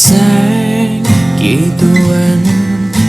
แสงกี่ตะวัน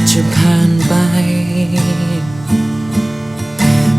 จะผ่านไป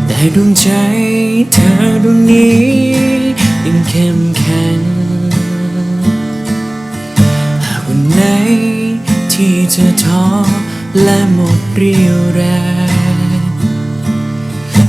แต่ดวงใจเธอดวงนี้ยังเข้มแข็งหากวันไหนที่เธอท้อและหมดเรี่ยวแรง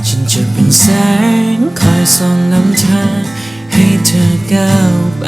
ฉันจะเป็นแสงคอยส่องนำทางให้เธอก้าวไป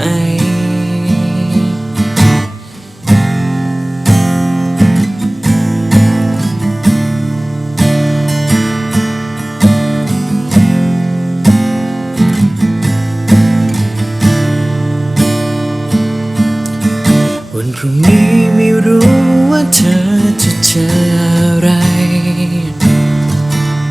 วันพรุ่งนี้ไม่รู้ว่าเธอจะเจออะไร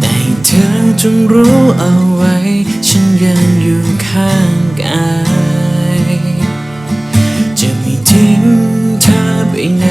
แต่เธอจงรู้เอาไว้ ฉันยังอยู่ข้างกาย จะไม่ทิ้งเธอไปไหน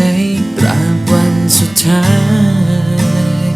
ตราบวันสุดท้าย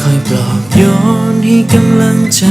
คอยปลอบโยนให้กำลังใจ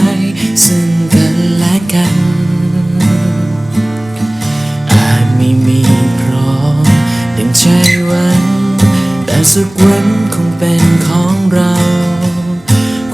สักวันคงเป็นของเรา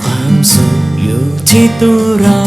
ความสุขอยู่ที่ตัวเรา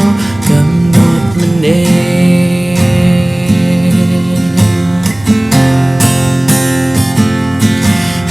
กำหนดมันเอง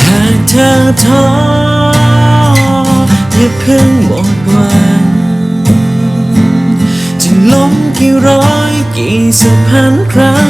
หากเธอท้ออย่าเพิ่งหมดหวังจะล้มกี่ร้อยกี่สิบพันครั้ง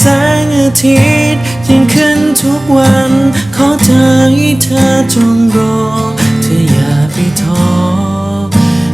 แสงอาทิตย์ยังขึ้นทุกวัน ขอเธอให้เธอจงรอ เธออย่าไปท้อ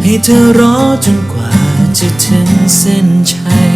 ให้เธอรอจนกว่าจะถึงเส้นชัย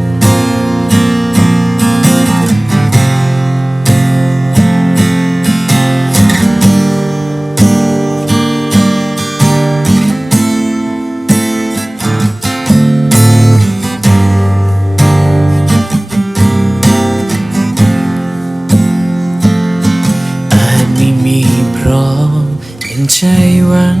งใจหวัง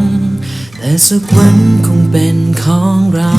แต่สักวันคงเป็นของเรา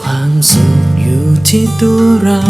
ความสุขอยู่ที่ตัวเรา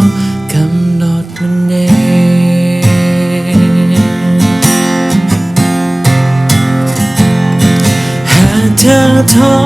กำหนดมันเองหากเธอท้อ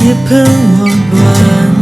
อย่าเพิ่งหมดหวัง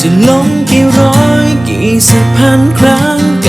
จะล้มกี่ร้อยกี่สิบพันครั้ง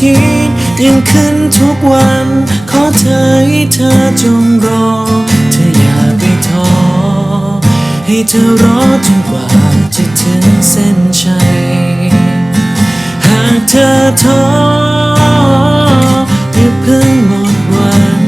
ทิตย์ยังขึ้นทุกวัน ขอเธอให้เธอจงรอ เธออย่าไปท้อให้เธอรอจนกว่าจะถึงเส้นชัย หากเธอท้ออย่าเพิ่งหมดหวัง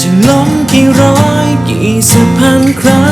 จะล้มกี่ร้อยกี่สิบพันครั้ง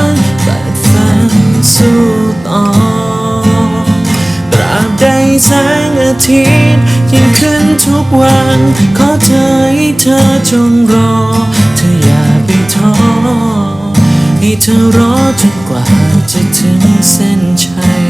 แสงอาทิตย์ยังขึ้นทุกวัน ขอเธอให้เธอจงรอ เธออย่าไปท้อให้เธอรอจนกว่าจะถึงเส้นชัย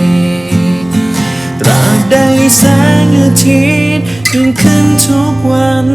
ตราบใดแสงอาทิตย์ยังขึ้นทุกวัน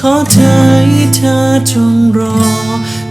ขอเธอให้เธอจงรอ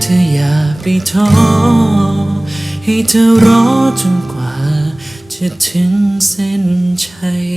เธออย่าไปท้อให้เธอรอจนกว่า จะถึงเส้นชัย